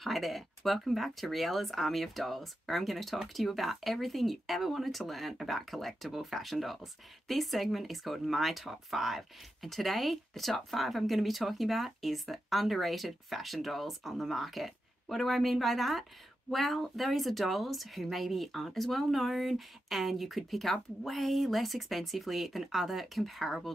Hi there, welcome back to Rhiella's Army of Dolls, where I'm going to talk to you about everything you ever wanted to learn about collectible fashion dolls. This segment is called My Top 5, and today the top 5 I'm going to be talking about is the underrated fashion dolls on the market. What do I mean by that? Well, those are dolls who maybe aren't as well known and you could pick up way less expensively than other comparable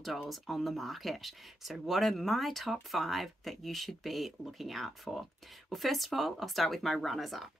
dolls on the market. So what are my top five that you should be looking out for? Well, first of all, I'll start with my runners up.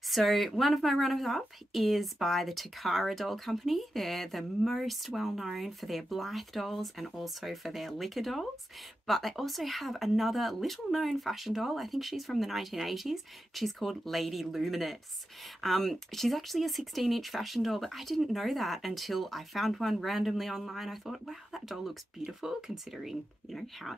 So one of my runners-up is by the Takara Doll Company. They're the most well-known for their Blythe dolls and also for their Licca dolls. But they also have another little-known fashion doll. I think she's from the 1980s. She's called Lady Luminous. Um, she's actually a 16-inch fashion doll, but I didn't know that until I found one randomly online. I thought, wow, that doll looks beautiful considering, you know, how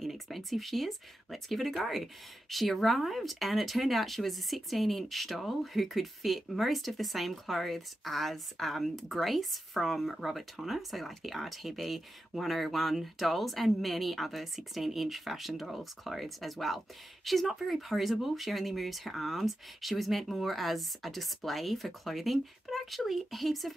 inexpensive she is. Let's give it a go. She arrived and it turned out she was a 16-inch doll who could fit most of the same clothes as um, Grace from Robert Tonner, so like the RTB 101 dolls and many other 16 inch fashion dolls clothes as well. She's not very posable, she only moves her arms. She was meant more as a display for clothing, but actually heaps of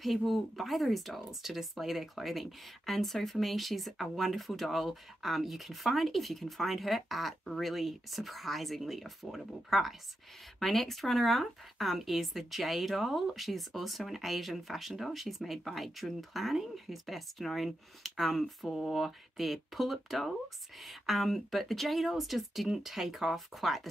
people buy those dolls to display their clothing. And so for me, she's a wonderful doll um, you can find, if you can find her, at really surprisingly affordable price. My next runner-up um, is the J doll. She's also an Asian fashion doll. She's made by Jun Planning, who's best known um, for their Pullip dolls. Um, but the J dolls just didn't take off quite the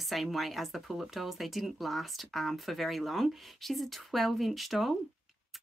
same way as the Pullip dolls. They didn't last um, for very long. She's a 12-inch doll.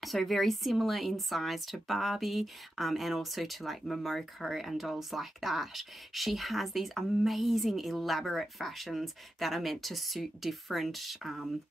So very similar in size to Barbie um, and also to like Momoko and dolls like that. She has these amazing elaborate fashions that are meant to suit different um,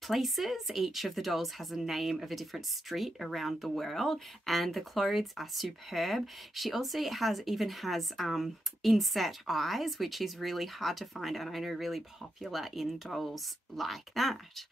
places. Each of the dolls has a name of a different street around the world and the clothes are superb. She also has even has um, inset eyes, which is really hard to find and I know really popular in dolls like that.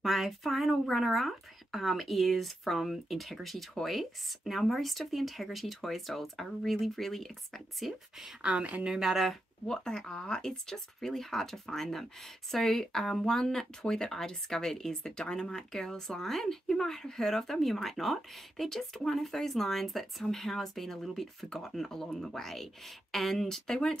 My final runner-up um, is from Integrity Toys. Now, most of the Integrity Toys dolls are really, really expensive, um, and no matter what they are, it's just really hard to find them. So um, one toy that I discovered is the Dynamite Girls line. You might have heard of them, you might not. They're just one of those lines that somehow has been a little bit forgotten along the way. And they weren't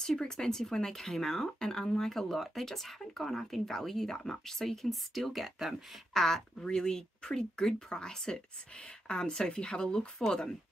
super expensive when they came out, and unlike a lot, they just haven't gone up in value that much. So you can still get them at really pretty good prices. Um, so if you have a look for them,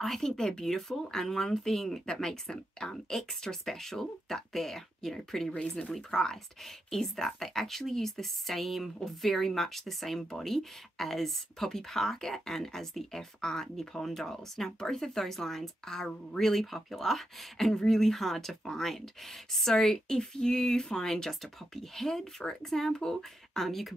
I think they're beautiful and one thing that makes them um, extra special that they're you know pretty reasonably priced is that they actually use the same or very much the same body as Poppy Parker and as the FR Nippon dolls. Now both of those lines are really popular and really hard to find. So if you find just a Poppy head for example um, you can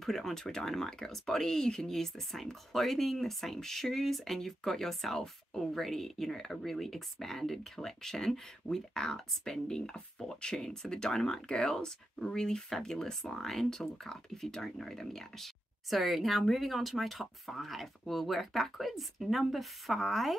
put it onto a Dynamite Girl's body, you can use the same clothing, the same shoes, and you've got yourself already, you know, a really expanded collection without spending a fortune. So the Dynamite Girls, really fabulous line to look up if you don't know them yet. So now moving on to my top five, we'll work backwards. Number five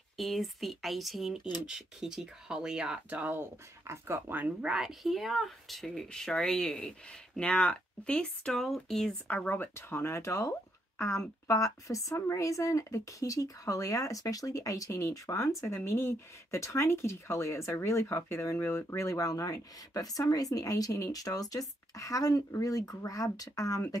is the 18 inch Kitty Collier doll. I've got one right here to show you. Now this doll is a Robert Tonner doll. Um, but for some reason, the Kitty Collier, especially the 18 inch one, so the mini, the tiny Kitty Colliers are really popular and really, really well known. But for some reason, the 18 inch dolls just haven't really grabbed um, the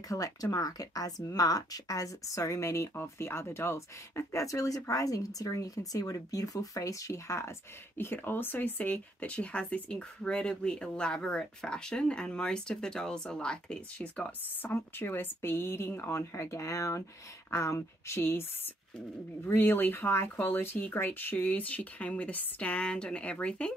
collector market as much as so many of the other dolls. I think that's really surprising considering you can see what a beautiful face she has. You can also see that she has this incredibly elaborate fashion and most of the dolls are like this. She's got sumptuous beading on her gown. Um, she's really high quality, great shoes. She came with a stand and everything.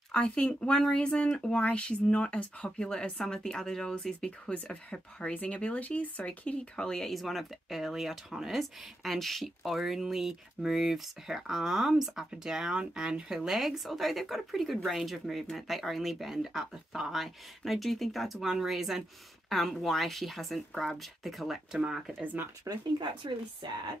I think one reason why she's not as popular as some of the other dolls is because of her posing abilities. So Kitty Collier is one of the earlier Tonners and she only moves her arms up and down and her legs, although they've got a pretty good range of movement. They only bend at the thigh. And I do think that's one reason um, why she hasn't grabbed the collector market as much. But I think that's really sad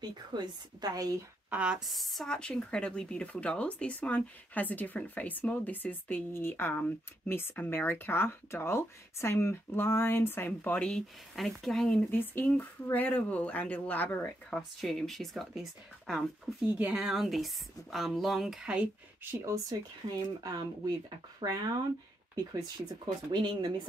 because they are such incredibly beautiful dolls. This one has a different face mold. This is the um, Miss America doll. Same line, same body. And again, this incredible and elaborate costume. She's got this um, puffy gown, this um, long cape. She also came um, with a crown because she's of course winning the Miss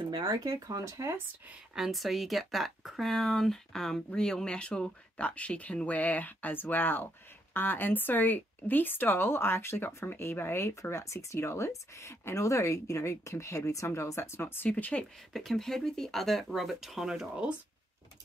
America contest and so you get that crown um, real metal that she can wear as well uh, and so this doll I actually got from eBay for about $60 and although you know compared with some dolls that's not super cheap but compared with the other Robert Tonner dolls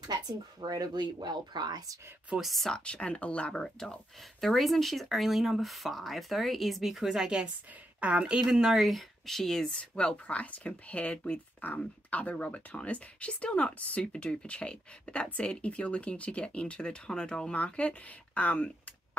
that's incredibly well priced for such an elaborate doll. The reason she's only number five though is because I guess um, even though she is well priced compared with um, other Robert Tonners, she's still not super duper cheap. But that said, if you're looking to get into the Tonner doll market, um,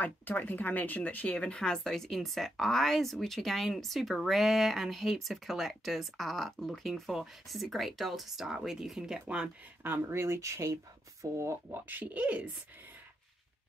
I don't think I mentioned that she even has those inset eyes, which again, super rare and heaps of collectors are looking for. This is a great doll to start with. You can get one um, really cheap for what she is.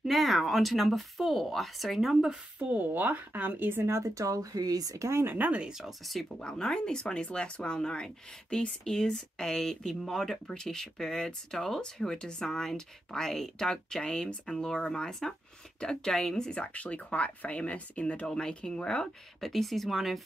Now, on to number four. So number four um, is another doll who's, again, none of these dolls are super well known. This one is less well known. This is a the Mod British Birds dolls who are designed by Doug James and Laura Meisner. Doug James is actually quite famous in the doll making world, but this is one of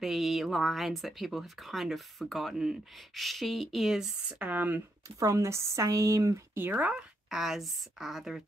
the lines that people have kind of forgotten. She is um, from the same era as uh, the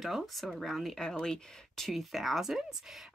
doll, so around the early 2000s.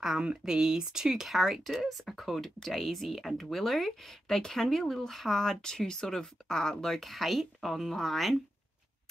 Um, these two characters are called Daisy and Willow. They can be a little hard to sort of uh, locate online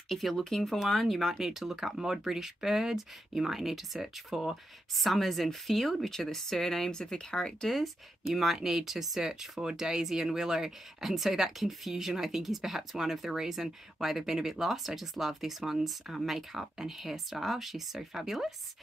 if you're looking for one, you might need to look up Mod British Birds. You might need to search for Summers and Field, which are the surnames of the characters. You might need to search for Daisy and Willow. And so that confusion, I think, is perhaps one of the reason why they've been a bit lost. I just love this one's um, makeup and hairstyle. She's so fabulous.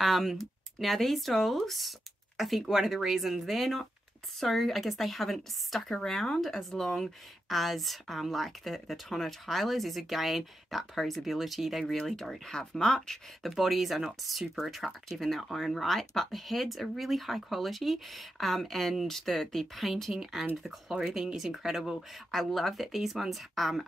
Um, now, these dolls, I think one of the reasons they're not so I guess they haven't stuck around as long as um, like the, the Tonner Tylers is again that posability they really don't have much. The bodies are not super attractive in their own right but the heads are really high quality um, and the, the painting and the clothing is incredible. I love that these ones um,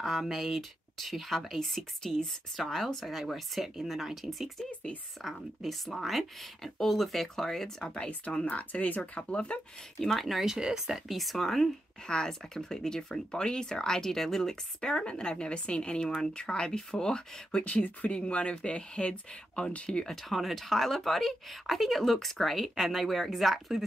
are made to have a 60s style. So they were set in the 1960s this um, this line and all of their clothes are based on that. So these are a couple of them. You might notice that this one has a completely different body. So I did a little experiment that I've never seen anyone try before which is putting one of their heads onto a Tonner Tyler body. I think it looks great and they wear exactly the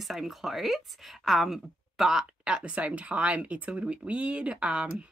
same clothes um, but at the same time it's a little bit weird. Um,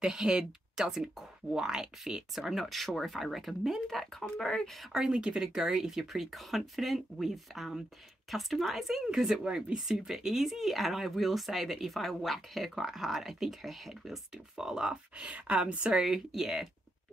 the head doesn't quite fit. So I'm not sure if I recommend that combo. Only give it a go if you're pretty confident with um, customizing because it won't be super easy. And I will say that if I whack her quite hard, I think her head will still fall off. Um, so yeah,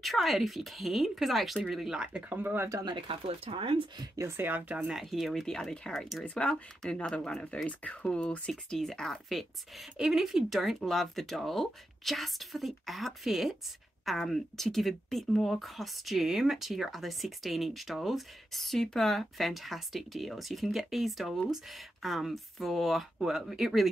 try it if you can because I actually really like the combo. I've done that a couple of times. You'll see I've done that here with the other character as well. And another one of those cool 60s outfits. Even if you don't love the doll, just for the outfits, um, to give a bit more costume to your other 16 inch dolls. Super fantastic deals. You can get these dolls um, for, well, it really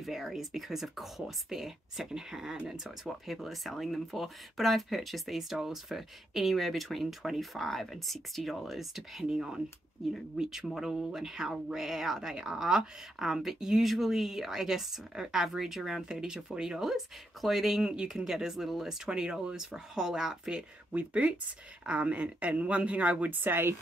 varies because of course they're secondhand and so it's what people are selling them for. But I've purchased these dolls for anywhere between 25 and $60 depending on you know which model and how rare they are. Um, but usually I guess average around 30 to 40 dollars. Clothing you can get as little as 20 dollars for a whole outfit with boots. Um, and, and one thing I would say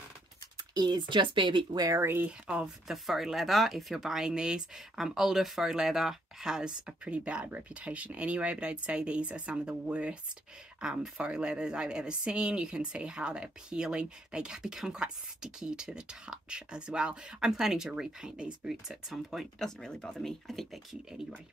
is just be a bit wary of the faux leather if you're buying these. Um, older faux leather has a pretty bad reputation anyway, but I'd say these are some of the worst um, faux leathers I've ever seen. You can see how they're peeling. They become quite sticky to the touch as well. I'm planning to repaint these boots at some point. It doesn't really bother me. I think they're cute anyway.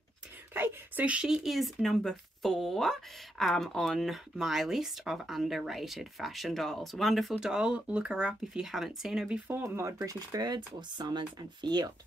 Okay, so she is number four um, on my list of underrated fashion dolls. Wonderful doll. Look her up if you haven't seen her before. Mod British Birds or Summers and Field.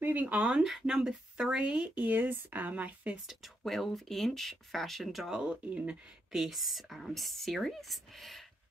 Moving on, number three is uh, my first 12 inch fashion doll in this um, series.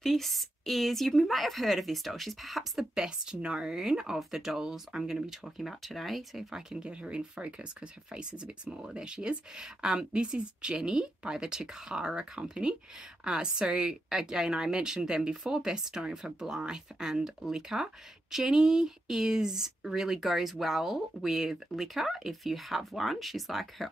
This is you might have heard of this doll. She's perhaps the best known of the dolls I'm going to be talking about today. See if I can get her in focus because her face is a bit smaller. There she is. Um, this is Jenny by the Takara Company. Uh, so again, I mentioned them before, best known for Blythe and Licca. Jenny is really goes well with Licca if you have one. She's like her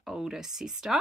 older sister.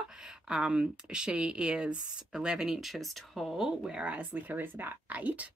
Um, she is 11 inches tall, whereas Licca is about eight.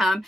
Um,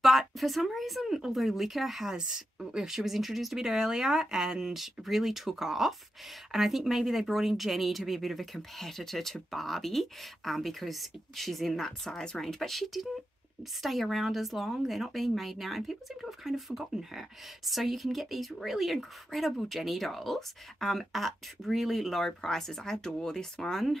but for some reason, although Licca has, she was introduced a bit earlier and really took off. And I think maybe they brought in Jenny to be a bit of a competitor to Barbie um, because she's in that size range. But she didn't stay around as long. They're not being made now, and people seem to have kind of forgotten her. So you can get these really incredible Jenny dolls um, at really low prices. I adore this one.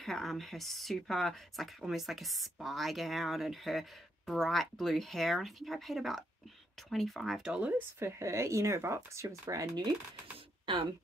Her, um, her super, it's like almost like a spy gown, and her bright blue hair. And I think I paid about $25 for her in her box. She was brand new. Um,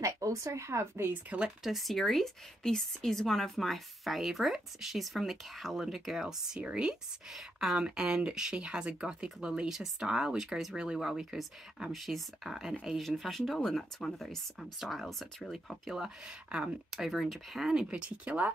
they also have these collector series. This is one of my favorites. She's from the Calendar Girl series um, and she has a gothic Lolita style which goes really well because um, she's uh, an Asian fashion doll and that's one of those um, styles that's really popular um, over in Japan in particular.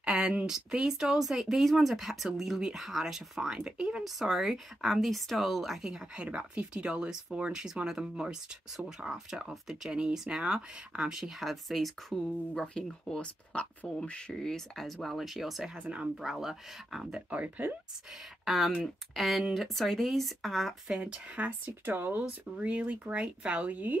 And these dolls, they, these ones are perhaps a little bit harder to find, but even so, um, this doll I think I paid about $50 for and she's one of the most sought after of the Jennies now. Um, she has these cool rocking horse platform shoes as well and she also has an umbrella um, that opens. Um, and so these are fantastic dolls, really great value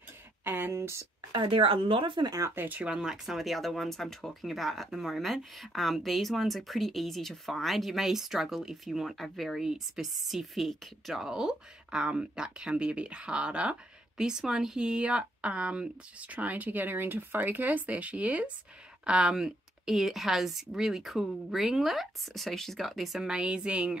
and uh, there are a lot of them out there too unlike some of the other ones I'm talking about at the moment. Um, these ones are pretty easy to find. You may struggle if you want a very specific doll um, that can be a bit harder this one here um, just trying to get her into focus. There she is. Um, it has really cool ringlets. So she's got this amazing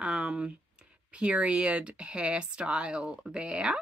um, period hairstyle there.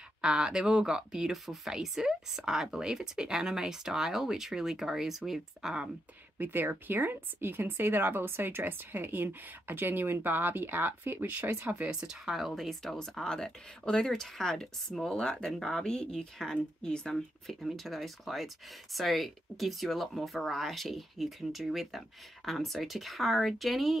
Uh, they've all got beautiful faces, I believe. It's a bit anime style, which really goes with um, with their appearance. You can see that I've also dressed her in a genuine Barbie outfit, which shows how versatile these dolls are that although they're a tad smaller than Barbie, you can use them, fit them into those clothes. So it gives you a lot more variety you can do with them. Um, so Takara Jenny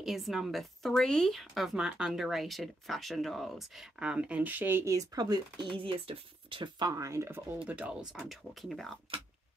is number three of my underrated fashion dolls. Um, and she is probably the easiest to, to find of all the dolls I'm talking about.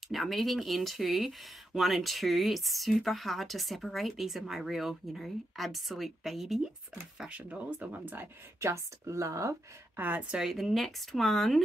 Now moving into one and two, it's super hard to separate. These are my real, you know, absolute babies of fashion dolls, the ones I just love. Uh, so the next one,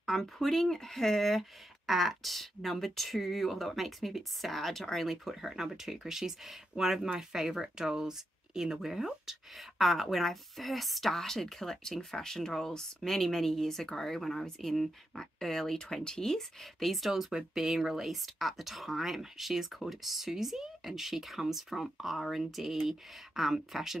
I'm putting her at number two, although it makes me a bit sad to only put her at number two because she's one of my favorite dolls in the world. Uh, when I first started collecting fashion dolls many, many years ago when I was in my early 20s, these dolls were being released at the time. She is called Susie and she comes from R&D um, Fashion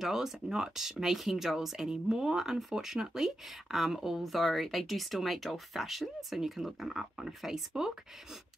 Dolls, not making dolls anymore, unfortunately, um, although they do still make doll fashions and you can look them up on Facebook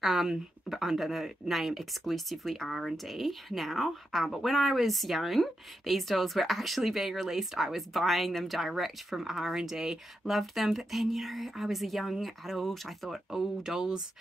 um, but under the name exclusively R&D now. Um, but when I was young, these dolls were actually being released. I was buying them direct from R&D, loved them. But then, you know, I was a young adult. I thought, oh, dolls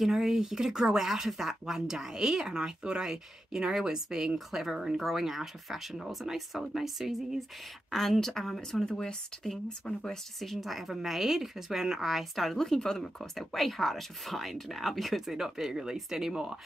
you know, you're going to grow out of that one day. And I thought I, you know, was being clever and growing out of fashion dolls. And I sold my Susies. And um, it's one of the worst things, one of the worst decisions I ever made. Because when I started looking for them, of course, they're way harder to find now because they're not being released anymore.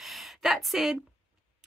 That said,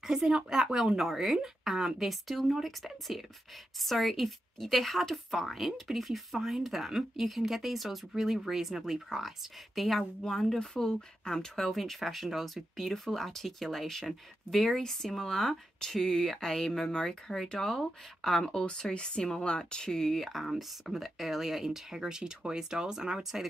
because they're not that well known, um, they're still not expensive. So if they're hard to find, but if you find them, you can get these dolls really reasonably priced. They are wonderful um, 12 inch fashion dolls with beautiful articulation, very similar to a Momoko doll, um, also similar to um, some of the earlier Integrity Toys dolls. And I would say the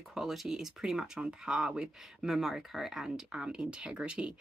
quality is pretty much on par with Momoko and um, Integrity.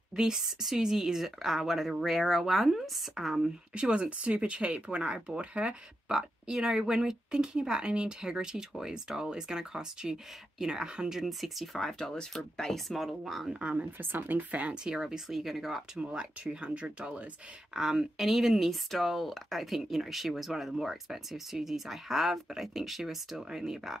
This Susie is uh, one of the rarer ones. Um, she wasn't super cheap when I bought her, but you know, when we're thinking about an Integrity Toys doll is going to cost you, you know, $165 for a base model one. Um, and for something fancier, obviously you're going to go up to more like $200. Um, and even this doll, I think, you know, she was one of the more expensive Susies I have, but I think she was still only about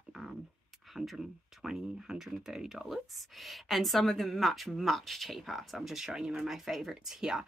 um, 120 $130 and some of them much much cheaper so i'm just showing you one of my favorites here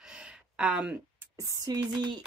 um, Susie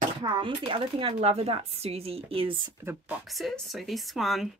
comes the other thing i love about Susie is the boxes so this one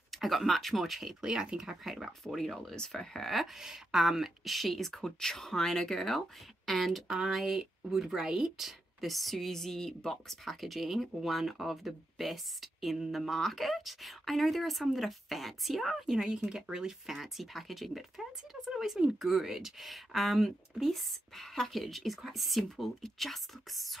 I got much more cheaply. I think I paid about $40 for her. Um, she is called China Girl and I would rate the Susie box packaging one of the best in the market. I know there are some that are fancier, you know, you can get really fancy packaging, but fancy doesn't always mean good. Um, this package is quite simple, it just looks so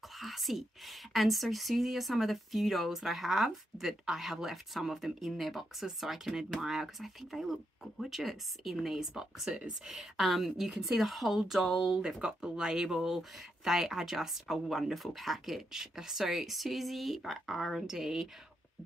classy. And so Susie are some of the few dolls that I have that I have left some of them in their boxes so I can admire because I think they look gorgeous in these boxes. Um, you can see the whole doll, they've got the label, they are just a wonderful package. So Susie by R&D,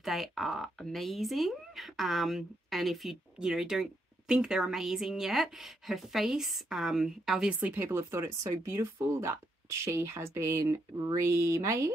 they are amazing. Um, and if you, you know, don't think they're amazing yet, her face, um, obviously people have thought it's so beautiful that she has been remade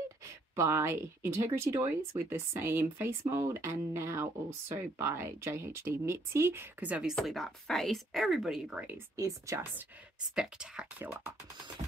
by Integrity Toys with the same face mold and now also by JHD Mitzi because obviously that face, everybody agrees, is just spectacular.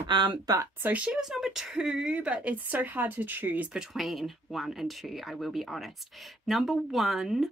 Um, but so she was number two, but it's so hard to choose between one and two, I will be honest. Number one,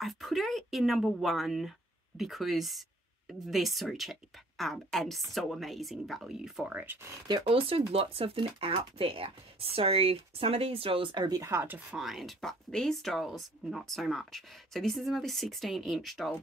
I've put her in number one because they're so cheap um, and so amazing value for it. There are also lots of them out there. So some of these dolls are a bit hard to find, but these dolls, not so much. So this is another 16 inch doll.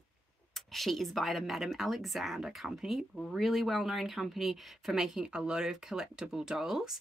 She is by the Madame Alexander company, really well-known company for making a lot of collectible dolls.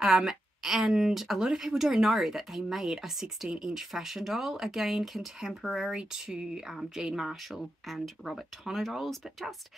Um, and a lot of people don't know that they made a 16 inch fashion doll, again, contemporary to um, Gene Marshall and Robert Tonner dolls, but just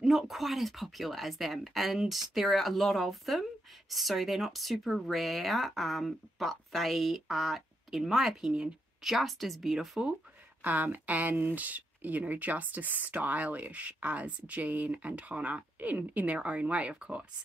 not quite as popular as them. And there are a lot of them, so they're not super rare, um, but they are, in my opinion, just as beautiful um, and you know, just as stylish as Gene and Tonner in, in their own way, of course.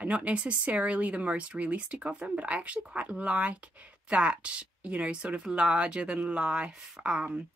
Uh, not necessarily the most realistic of them, but I actually quite like that, you know, sort of larger than life, um,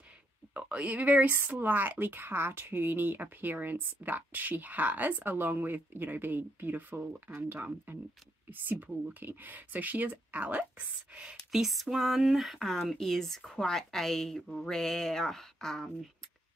very slightly cartoony appearance that she has, along with, you know, being beautiful and, um, and simple looking. So she is Alex. This one um, is quite a rare um,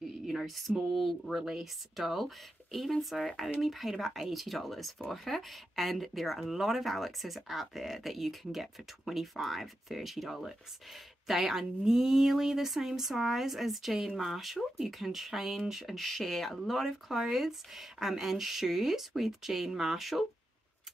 you know, small release doll. Even so, I only paid about $80 for her. And there are a lot of Alexes out there that you can get for $25, $30. They are nearly the same size as Gene Marshall. You can change and share a lot of clothes um, and shoes with Gene Marshall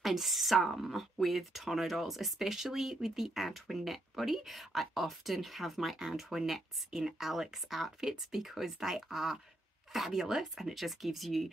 and some with Tonner dolls, especially with the Antoinette body. I often have my Antoinettes in Alex outfits because they are fabulous and it just gives you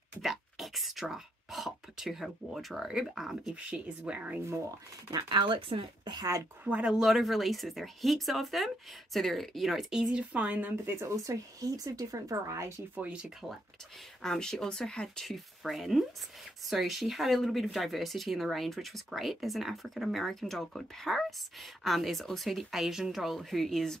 that extra pop to her wardrobe um, if she is wearing more. Now, Alex had quite a lot of releases. There are heaps of them. So there, you know, it's easy to find them, but there's also heaps of different variety for you to collect. Um, she also had two friends. So she had a little bit of diversity in the range, which was great. There's an African-American doll called Paris. Um, there's also the Asian doll who is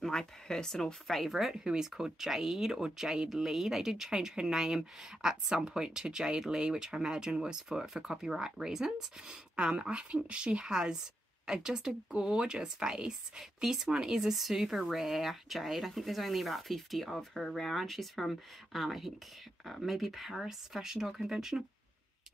my personal favorite, who is called Jade or Jade Lee. They did change her name at some point to Jade Lee, which I imagine was for, for copyright reasons. Um, I think she has a, just a gorgeous face. This one is a super rare jade. I think there's only about 50 of her around. She's from, um, I think, uh, maybe Paris Fashion Doll Convention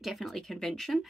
definitely convention.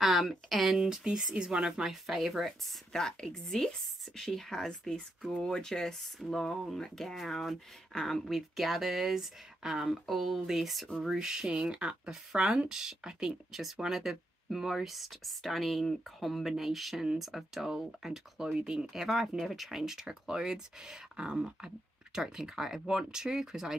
Um, and this is one of my favorites that exists. She has this gorgeous long gown um, with gathers um, all this ruching at the front. I think just one of the most stunning combinations of doll and clothing ever. I've never changed her clothes. Um, I don't think I want to because I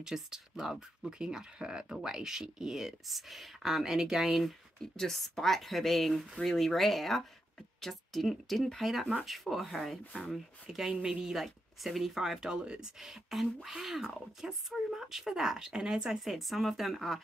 just love looking at her the way she is. Um, and again, despite her being really rare, I just didn't didn't pay that much for her. Um, again, maybe like $75. And wow, get so much for that. And as I said, some of them are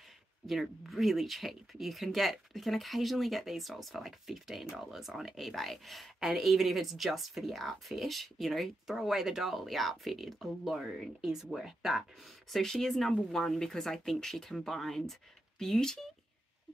you know really cheap you can get you can occasionally get these dolls for like $15 on ebay and even if it's just for the outfit you know throw away the doll the outfit alone is worth that so she is number one because i think she combines beauty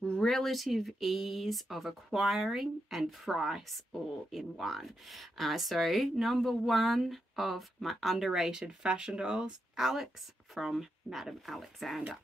relative ease of acquiring and price all in one. Uh, so number one of my underrated fashion dolls, Alex from Madame Alexander.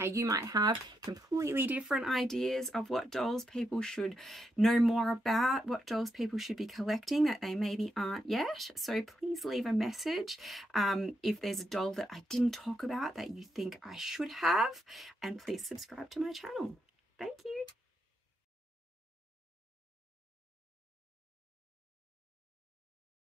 You might have completely different ideas of what dolls people should know more about, what dolls people should be collecting that they maybe aren't yet. So please leave a message um, if there's a doll that I didn't talk about that you think I should have, and please subscribe to my channel. Thank you.